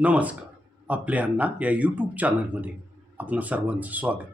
नमस्कार. आपल्यांना या यूट्यूब चॅनलमध्ये आपलं सर्वांचं स्वागत.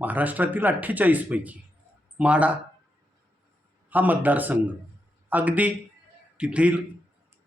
महाराष्ट्रातील अठ्ठेचाळीसपैकी माडा हा मतदारसंघ अगदी तेथील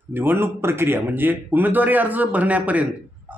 निवडणूक प्रक्रिया म्हणजे उमेदवारी अर्ज भरण्यापर्यंत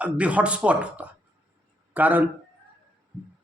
अगदी हॉटस्पॉट होता. कारण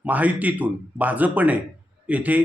महायुतीतून भाजपने येथे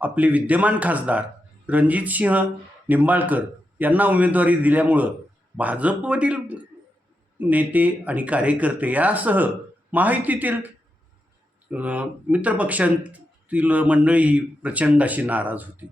आपले विद्यमान खासदार रणजितसिंह निंबाळकर यांना उमेदवारी दिल्यामुळं भाजपमधील नेते आणि कार्यकर्ते यासह माहितीतील मित्रपक्षांतील मंडळी ही प्रचंड अशी नाराज होती.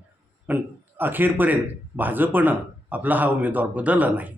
पण अखेरपर्यंत भाजपनं आपला हा उमेदवार बदलला नाही.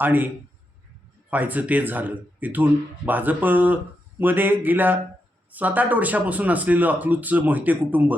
आणि व्हायचं तेच झालं. इथून भाजपमध्ये गेल्या सात आठ वर्षापासून असलेलं अकलूजचं मोहिते कुटुंब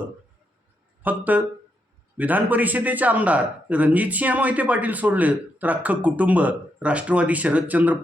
फक्त विधान परिषदेचे आमदार रणजितसिंह मोहिते पाटील सोडले तर अख्खं कुटुंब राष्ट्रवादी शरदचंद्र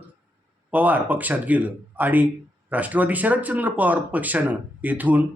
पवार पक्षात गेलं आणि राष्ट्रवादी शरदचंद्र पवार पक्षानं येथून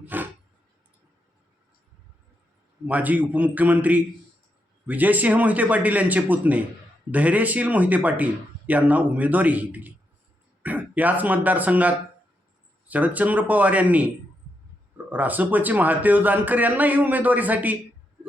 माजी उपमुख्यमंत्री विजयसिंह मोहिते पाटील यांचे पुतणे धैर्यशील मोहिते पाटील यांना उमेदवारीही दिली. याच मतदारसंघात शरदचंद्र पवार यांनी रासपचे महादेव जानकर यांनाही उमेदवारीसाठी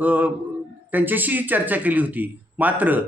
त्यांच्याशी चर्चा केली होती. मात्र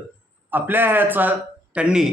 आपल्या ह्याचा त्यांनी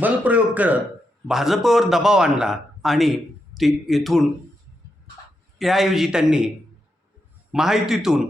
बलप्रयोग करत भाजपवर दबाव आणला आणि ते येथून याऐवजी त्यांनी महायुतीतून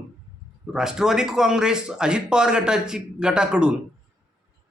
राष्ट्रवादी काँग्रेस अजित पवार गटाची गटाकडून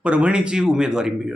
परभणीची उमेदवारी मिळ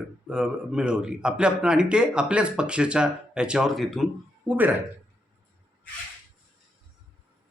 मिळवली. आपल्या आणि ते आपल्याच पक्षाच्या याच्यावर तिथून उभे राहिले.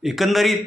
एकंदरीत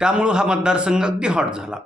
त्यामुळं हा मतदारसंघ अगदी हॉट झाला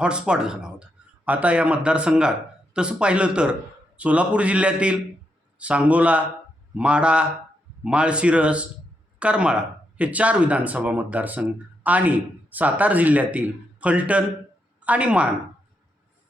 हॉटस्पॉट झाला होता. आता या मतदारसंघात तसं पाहिलं तर सोलापूर जिल्ह्यातील सांगोला माडा माळशिरस करमाळा हे चार विधानसभा मतदारसंघ आणि सातारा जिल्ह्यातील फलटण आणि मान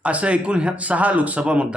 असं एकूण ह्या सहा लोकसभा मतदार